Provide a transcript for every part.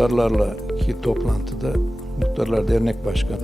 muhtarlarla ki toplantıda Muhtarlar Dernek Başkanı,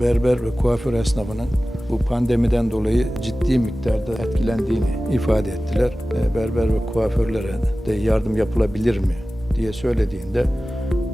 berber ve kuaför esnafının bu pandemiden dolayı ciddi miktarda etkilendiğini ifade ettiler. E, Berber ve kuaförlere de yardım yapılabilir mi diye söylediğinde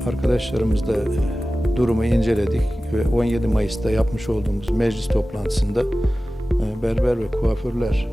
arkadaşlarımız da e, durumu inceledik ve 17 Mayıs'ta yapmış olduğumuz meclis toplantısında e, berber ve kuaförler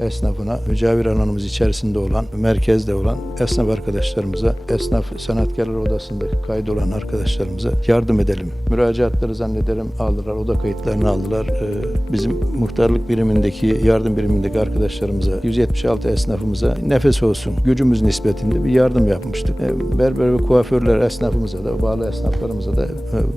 esnafına, mücavir alanımız içerisinde olan, merkezde olan esnaf arkadaşlarımıza, esnaf sanatkarlar odasındaki kaydı olan arkadaşlarımıza yardım edelim. Müracaatları zannederim aldılar, oda kayıtlarını aldılar. Ee, Bizim muhtarlık birimindeki, yardım birimindeki arkadaşlarımıza, 176 esnafımıza nefes olsun, gücümüz nispetinde bir yardım yapmıştık. Ee, Berber ve kuaförler esnafımıza da, bağlı esnaflarımıza da e,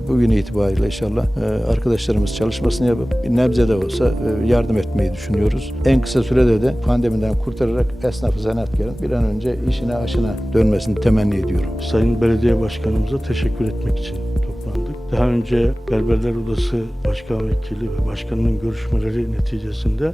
bugün itibariyle inşallah e, arkadaşlarımız çalışmasını yapıp nebze de olsa e, yardım etmeyi düşünüyoruz. En kısa sürede de pandemiden kurtararak esnafı sanatkarın bir an önce işine aşına dönmesini temenni ediyorum. Sayın Belediye Başkanımıza teşekkür etmek için toplandık. Daha önce Berberler Odası Başkan Vekili ve Başkanının görüşmeleri neticesinde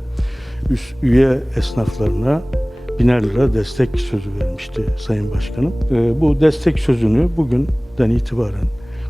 üst üye esnaflarına biner lira destek sözü vermişti Sayın Başkanım. Ee, bu destek sözünü bugünden itibaren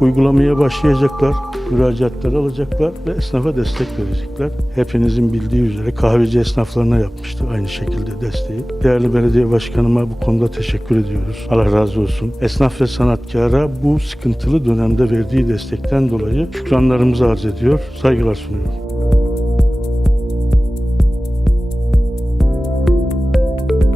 uygulamaya başlayacaklar, müracaatları alacaklar ve esnafa destek verecekler. Hepinizin bildiği üzere kahveci esnaflarına yapmıştı aynı şekilde desteği. Değerli belediye başkanıma bu konuda teşekkür ediyoruz. Allah razı olsun. Esnaf ve sanatkara bu sıkıntılı dönemde verdiği destekten dolayı şükranlarımızı arz ediyor, saygılar sunuyorum.